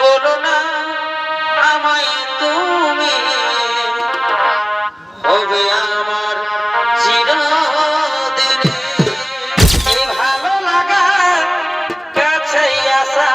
বলো না আমায় তুমি। হবে আমার চিরদিনে ভালো লাগা কাছে আসা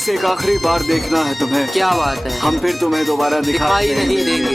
बस एक आखिरी बार देखना है तुम्हें क्या बात है हम फिर तुम्हें दोबारा दिखाई दिखाई नहीं देंगे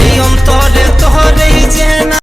এই অন্তরে তোরে যে না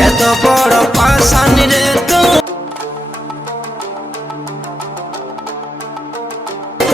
এত বড় পাশান রে তো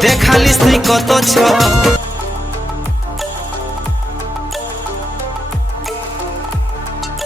দেখালিস তুই কত ছ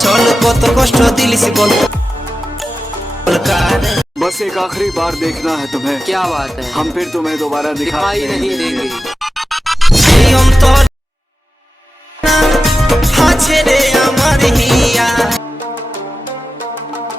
চল কত কষ্ট দিলিস বল কারে बस एक आखिरी बार देखना है तुम्हें क्या बात है हम फिर तुम्हें दोबारा दिखाई दिखाई नहीं देंगे এই অন্তর আছে রে আমার হিয়া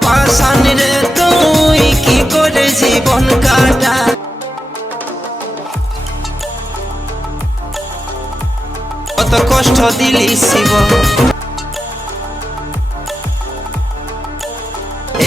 পাশান রে তুই কি করে জীবন কাটা কত কষ্ট দিলি শিব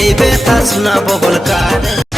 দেবে তাস না বগল কারে